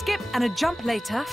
skip and a jump later.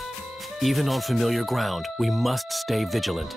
Even on familiar ground, we must stay vigilant.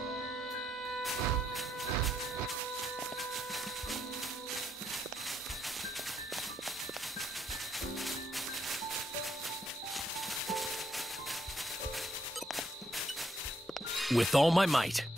With all my might.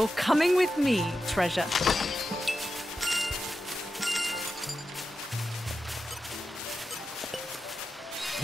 You're coming with me, treasure.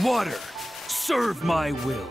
Water, serve my will.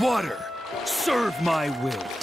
Water, serve my will.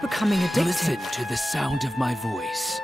Becoming. Listen to the sound of my voice.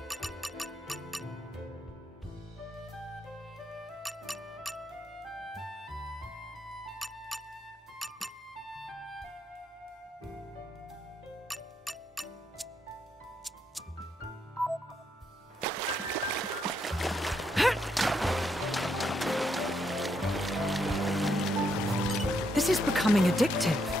Becoming addictive.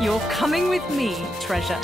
You're coming with me, treasure.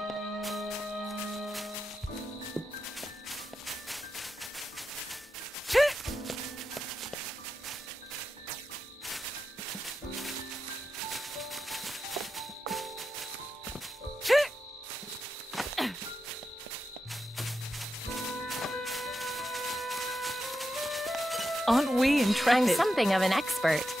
Of an expert.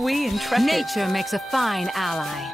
We intrepid? Nature makes a fine ally.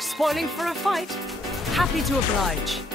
Spoiling for a fight? Happy to oblige.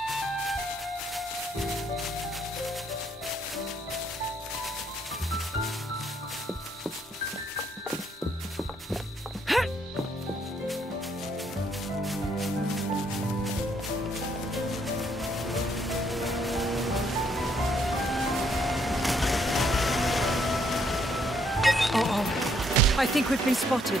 I think we've been spotted.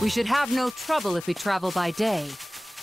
We should have no trouble if we travel by day.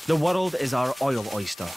The world is our oil oyster.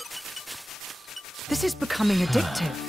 This is becoming addictive.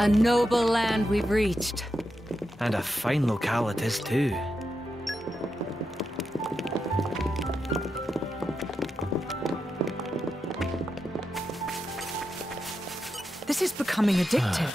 A noble land we've reached. And a fine locale it is too. This is becoming addictive.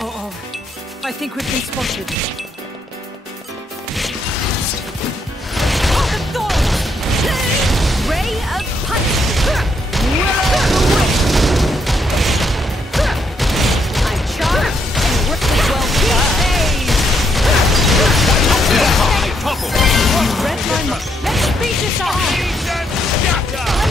Uh-oh. I think we've been spotted.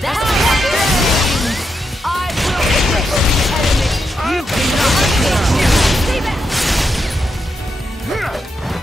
That's ah! I will enemy. You cannot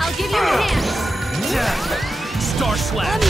I'll give you a hand. Star slap.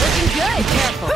Looking good. Careful.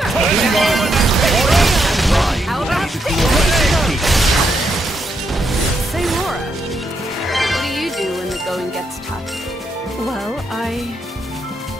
Say, Lora, what do you do when the going gets tough? Well, I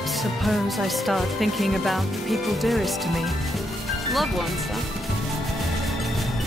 suppose I start thinking about people dearest to me. Loved ones, though.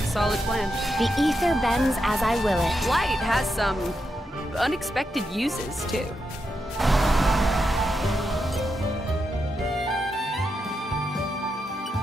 Solid plan. The ether bends as I will it. Light has some unexpected uses, too.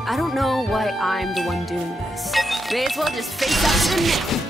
I don't know why I'm the one doing this. May as well just face up to the nick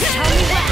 tell me when. Heat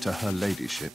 to her ladyship.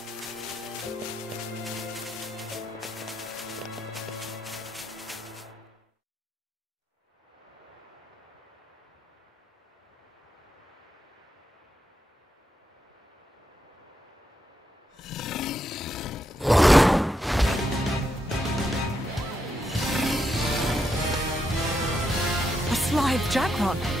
A Slithe Jagron.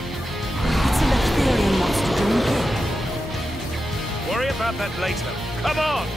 About that later. Come on!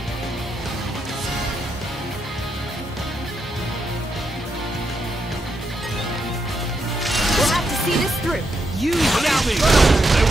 We'll have to see this through. You shall They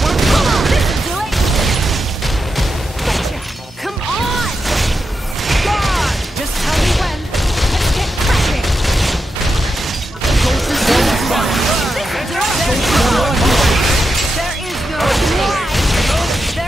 won't Come on, this'll do it. Gotcha. Come on. God! Just tell me when. Let's get cracking. It. There is no why. There For is my no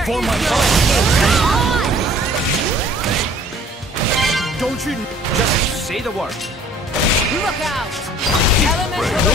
on. Don't you just say the word. Look out. Elemental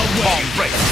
Away. Race.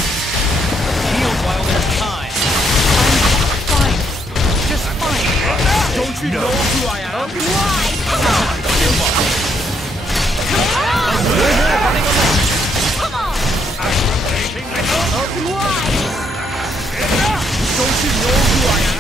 Heal while there's time. Fine. Just fine. Don't you know who I am?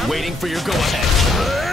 Waiting for your go-ahead.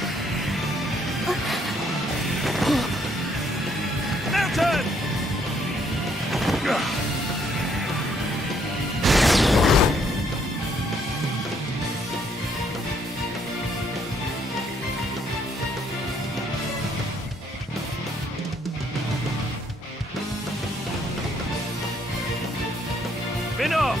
Spin off!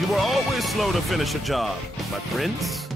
You were always slow to finish a job, my prince.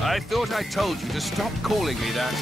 I thought I told you to stop calling me that.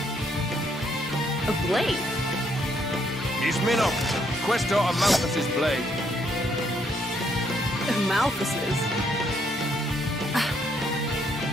A blade. He's Minoth, Questor of Malthus's blade. Amalthus's.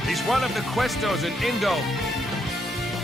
He's one of the Questors in Indol.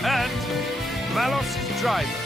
And Malos' driver.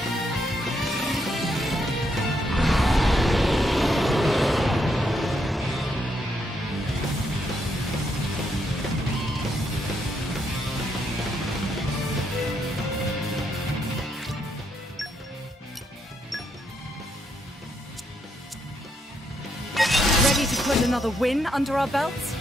The win under our belts?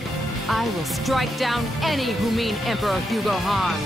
I will strike down any who mean Emperor Hugo harm.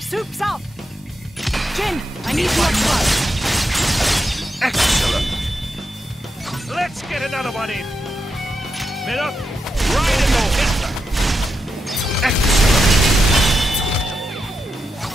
Soup's up! Jin, I need more blood! Another one in. Minoth, right in the. Excellent.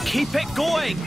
Keep it going!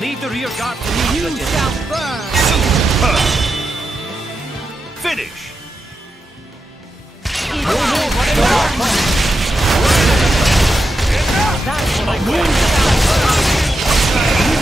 Leave the rear guard to me, You shall burn! Finish. That's what I want. You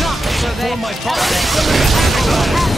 not prevail. For my father. Your luck. Now it's. For my boss.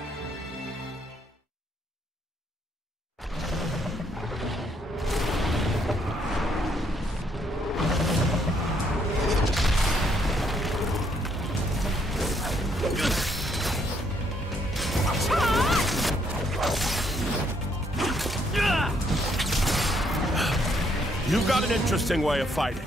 interesting way of fighting.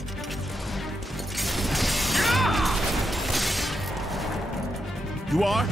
You are?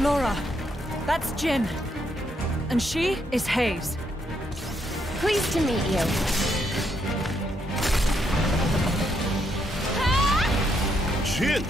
Lora, that's Jin. And she is Haze. Pleased to meet you. Jin?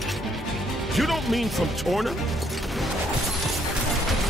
You don't mean from Torna?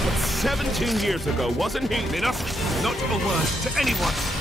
But 17 years ago, wasn't he? Enough. Not a word to anyone.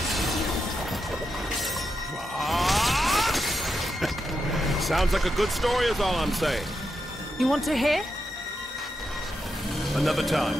Sounds like a good story is all I'm saying. You want to hear? Another time.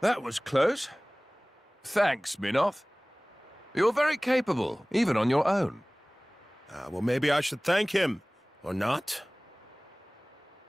That was close. Thanks, Minoth. You're very capable, even on your own. Ah, well, maybe I should thank him. Or not?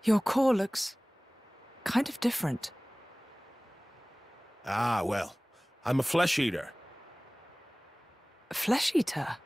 Your core looks kind of different. Ah, well. I'm a flesh eater. A flesh eater.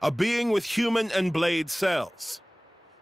A being with human and blade cells.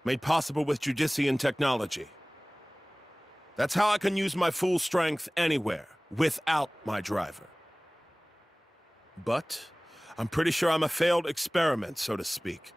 Made possible with Judician technology. That's how I can use my full strength anywhere, without my driver. But, I'm pretty sure I'm a failed experiment, so to speak.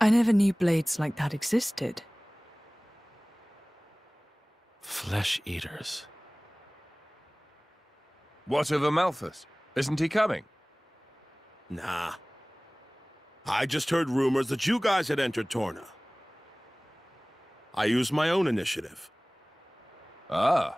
I never knew blades like that existed. Flesh eaters. What of Amalthus? Isn't he coming? Nah. I just heard rumors that you guys had entered Torna. I used my own initiative. Ah,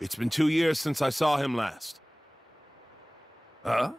It's been two years since I saw him last. huh?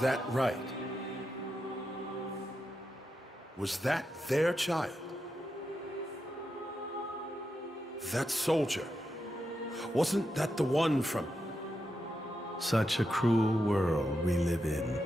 That right? Was that their child? That soldier? Wasn't that the one from... Such a cruel world we live in.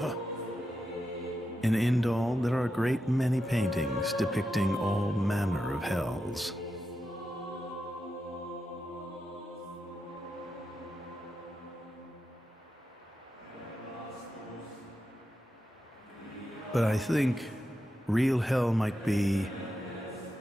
Huh. In Indol, there are a great many paintings depicting all manner of hells. But I think real hell might be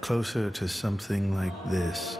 closer to something like this.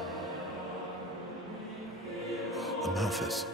Amalthus,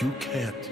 you can't.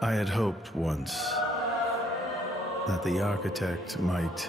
I had hoped once that the architect might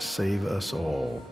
save us all.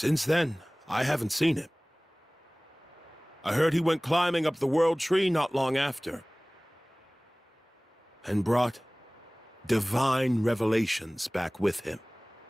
Since then, I haven't seen him. I heard he went climbing up the World Tree not long after. And brought divine revelations back with him.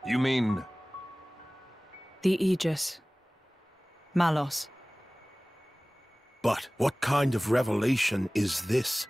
You mean The Aegis. Malos. But what kind of revelation is this?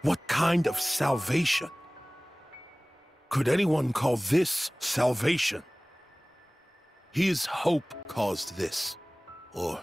What kind of salvation? Could anyone call this salvation? His hope caused this, or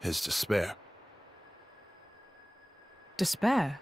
his despair. Despair.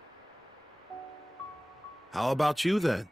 How about you then?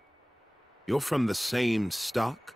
You're from the same stock?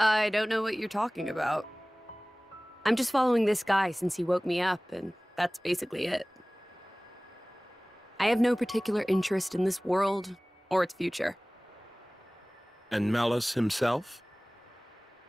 I don't know what you're talking about. I'm just following this guy since he woke me up, and that's basically it. I have no particular interest in this world or its future. And Malos himself?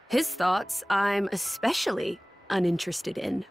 His thoughts, I'm especially uninterested in.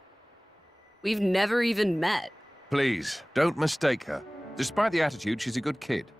We've never even met. Please, don't mistake her. Despite the attitude, she's a good kid.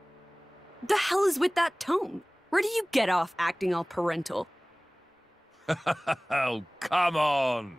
The hell is with that tone? Where do you get off acting all parental? oh, come on.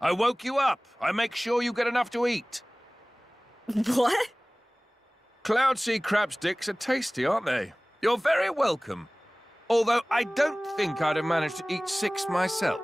I woke you up. I make sure you get enough to eat. What? Cloud sea crab sticks are tasty, aren't they? You're very welcome. Although I don't think I'd have managed to eat six myself.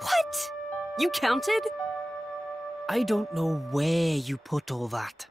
What? You counted? I don't know where you put all that.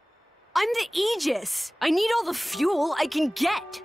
I'm the Aegis. I need all the fuel I can get.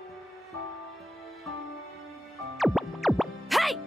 Hey!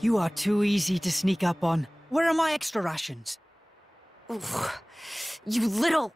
You are too easy to sneak up on. Where are my extra rations? Oof. You little...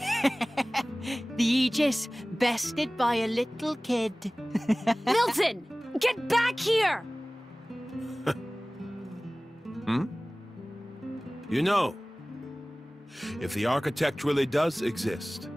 The Aegis, bested by a little kid. Milton! Get back here! Hmm? You know, if the architect really does exist,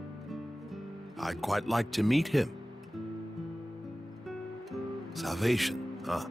I'd quite like to meet him. Salvation, huh?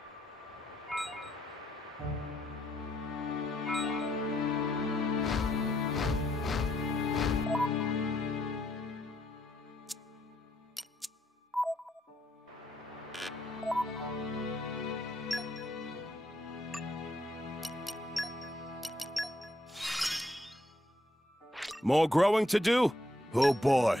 Growing to do? Oh boy.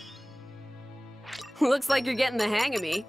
Looks like you're getting the hang of me.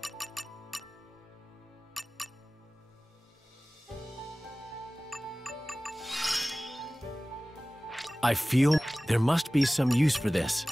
I feel there must be some use for this.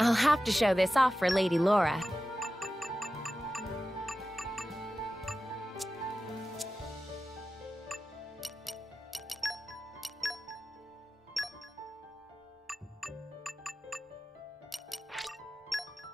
I'll have to show this off for Lady Lora.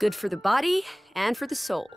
Good for the body and for the soul.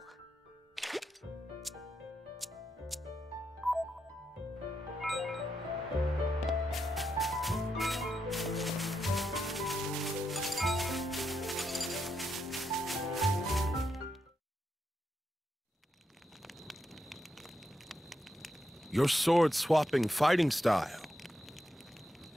Your sword swapping fighting style.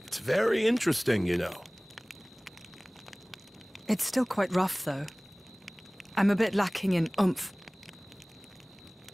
It's very interesting, you know. It's still quite rough, though. I'm a bit lacking in oomph.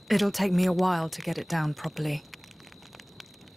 It'll take me a while to get it down properly.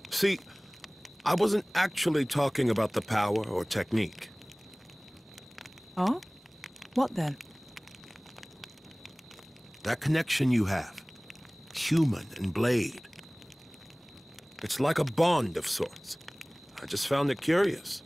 See, I wasn't actually talking about the power or technique. Oh? What then? That connection you have. Human and Blade. It's like a bond of sorts. I just found it curious.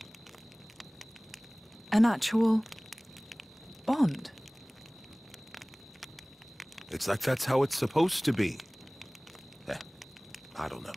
An actual bond? It's like that's how it's supposed to be. Eh, I don't know.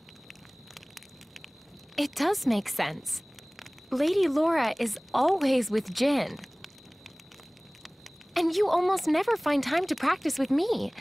It does make sense. Lady Lora is always with Jin. And you almost never find time to practice with me.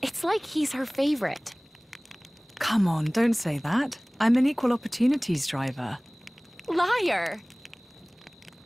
It's like he's her favorite. Come on, don't say that. I'm an equal opportunities driver. Liar!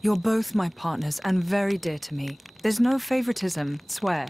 You're both my partners and very dear to me. There's no favoritism, swear.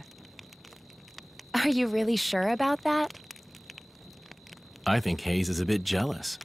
Are you really sure about that? I think Haze is a bit jealous.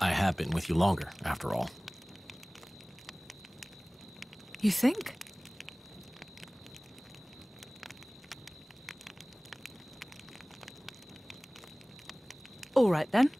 I have been with you longer, after all. You think? All right then.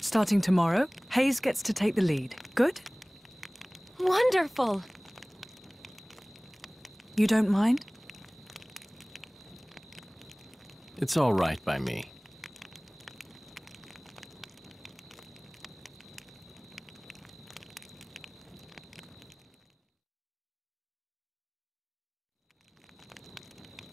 Starting tomorrow, Haze gets to take the lead. Good? Wonderful! You don't mind? It's all right by me.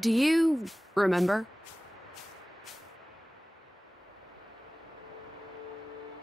Do you remember?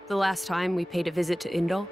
The last time we paid a visit to Indol?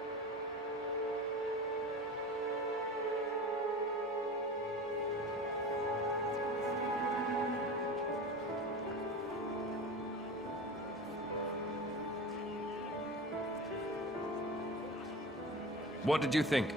What did you think?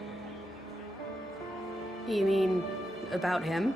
You mean about him?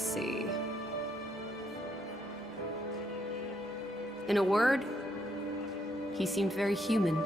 Let's see. In a word, he seemed very human,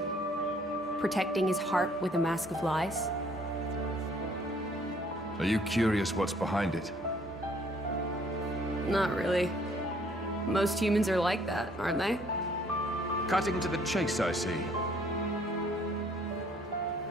protecting his heart with a mask of lies. Are you curious what's behind it? Not really. Most humans are like that, aren't they? Cutting to the chase, I see.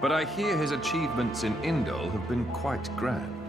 But I hear his achievements in Indol have been quite grand.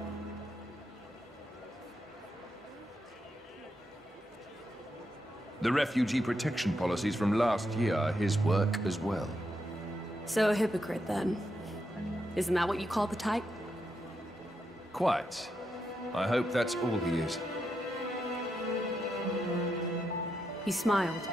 The refugee protection policies from last year are his work as well. So a hypocrite, then. Isn't that what you call the type? Quite. I hope that's all he is. He smiled.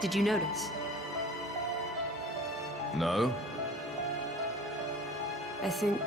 Did you notice? No? I think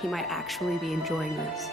he might actually be enjoying this.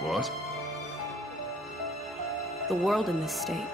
What? The world in this state.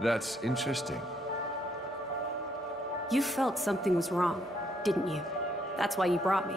That's interesting. You felt something was wrong, didn't you? That's why you brought me.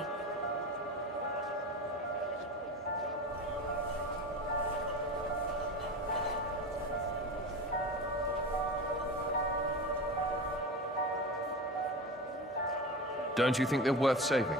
Don't you think they're worth saving?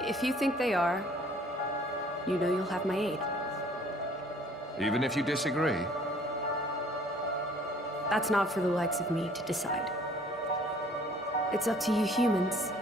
If you think they are, you know you'll have my aid. Even if you disagree? That's not for the likes of me to decide. It's up to you humans.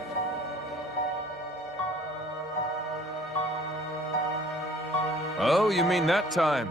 Oh, you mean that time?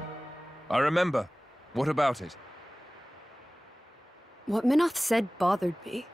I remember. What about it? What Minoth said bothered me.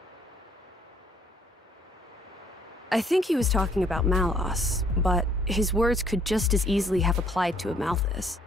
I think he was talking about Malos, but his words could just as easily have applied to Amalthus.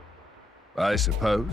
I suppose.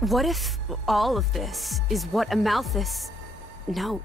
What if all of this is what Amalthus. No.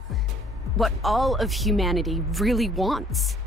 What all of humanity really wants?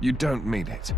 You don't mean it.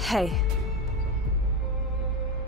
Hey.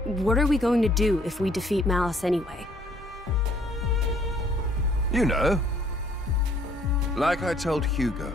What are we going to do if we defeat Malos anyway? You know. Like I told Hugo,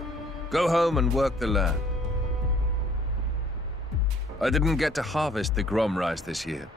go home and work the land. I didn't get to harvest the Grom rice this year.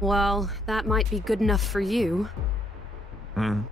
Well, that might be good enough for you. Hmm?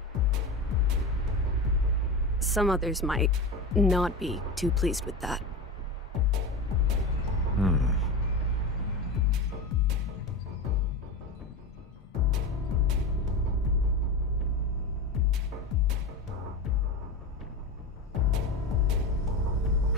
Some others might not be too pleased with that.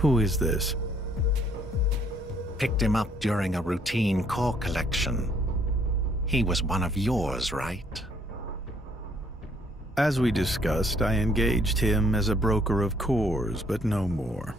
Who is this? Picked him up during a routine core collection. He was one of yours, right? As we discussed, I engaged him as a broker of cores, but no more.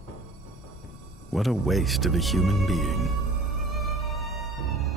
What a waste of a human being.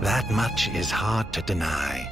That much is hard to deny.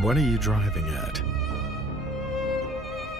What are you driving at?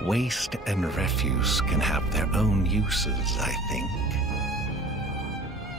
Waste and refuse can have their own uses, I think.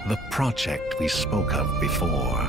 The project we spoke of before,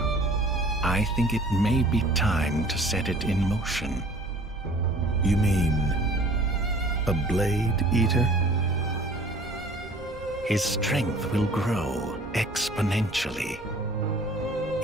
I think it may be time to set it in motion. You mean a blade eater? His strength will grow exponentially.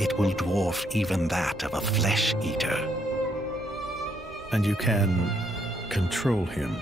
It will dwarf even that of a flesh eater. And you can control him.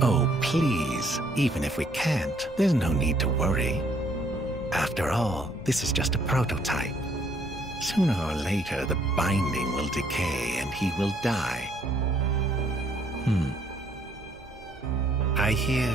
Oh, please, even if we can't, there's no need to worry. After all, this is just a prototype. Sooner or later, the binding will decay and he will die. Hmm. I hear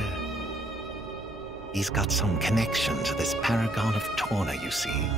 he's got some connection to this paragon of Torna, you see.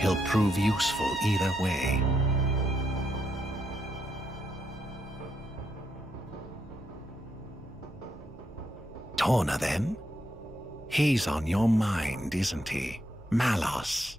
He'll prove useful either way. Torna, then? He's on your mind, isn't he? Malos.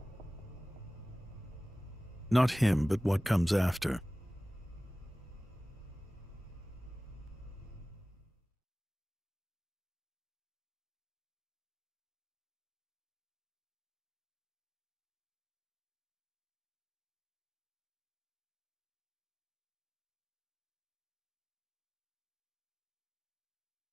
Not him, but what comes after.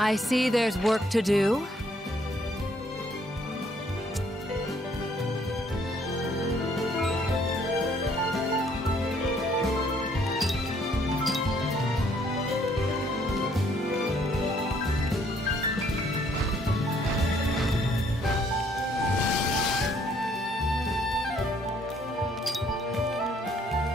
I see there's work to do.